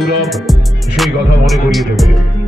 দিনের সেই কথা মনে করিয়ে দেবে।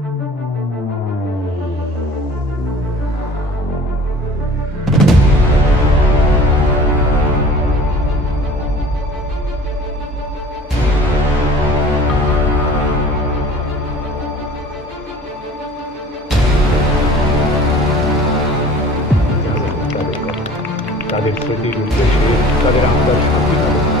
verdi, quindi invece la veranda è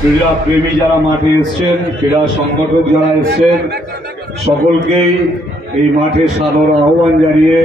ক্রীড়া প্রেমী যারা মাঠে এসছেন, ক্রীড়া সংগঠক যারা এসছেন, সকলকেই এই মাঠে সাদর আহ্বান জানিয়ে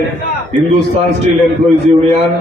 হিন্দুস্তান স্টিল এমপ্লয়িজ ইউনিয়ন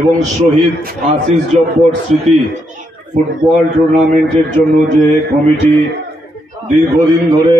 এবং শহীদ আশিস জব্বর স্মৃতি ফুটবল টুর্নামেন্টের জন্য যে কমিটি দীর্ঘদিন ধরে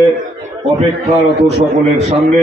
অপেক্ষারত সকলের সামনে,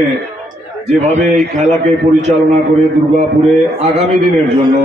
যেভাবে এই খেলাকে পরিচালনা করে দুর্গাপুরে আগামী দিনের জন্য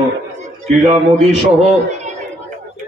ক্রীড়া মোদী সহ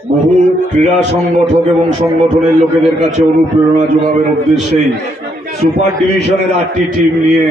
বহু ক্রীড়া সংগঠক এবং সংগঠনের লোকেদের কাছে অনুপ্রেরণা যোগাবের উদ্দেশ্যেই সুপার ডিভিশনের আটটি টিম নিয়ে